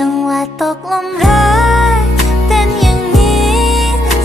จังหวะตกลมรักเป็นอย่างนี้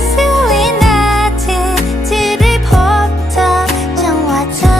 เสี้ยววินาทีที่ได้พบเธอ จังหวะเธอ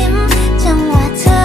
ยิ้มจังหวะเธอ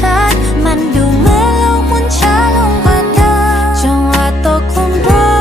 คัดมันดูเหมือนโลกหมุนช้าลงกว่าเดิมจังหวะตกลมรั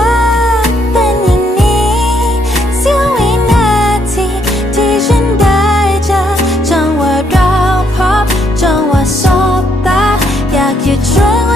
กเป็นอย่างนี้เสี้ยววินาทีที่ฉันได้เจอจังหวะเราพบจังหวะสบตาอยากหยุดช่วง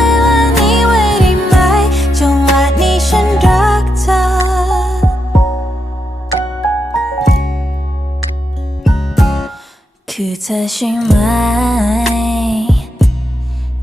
คือเธอใช่ไหม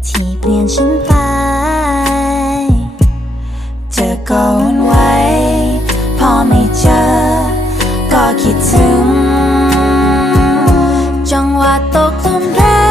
ที่เปลี่ยนฉันไป เธอก็วนไว้ พอไม่เจอ ก็คิดถึง จังหวะตกลมแรง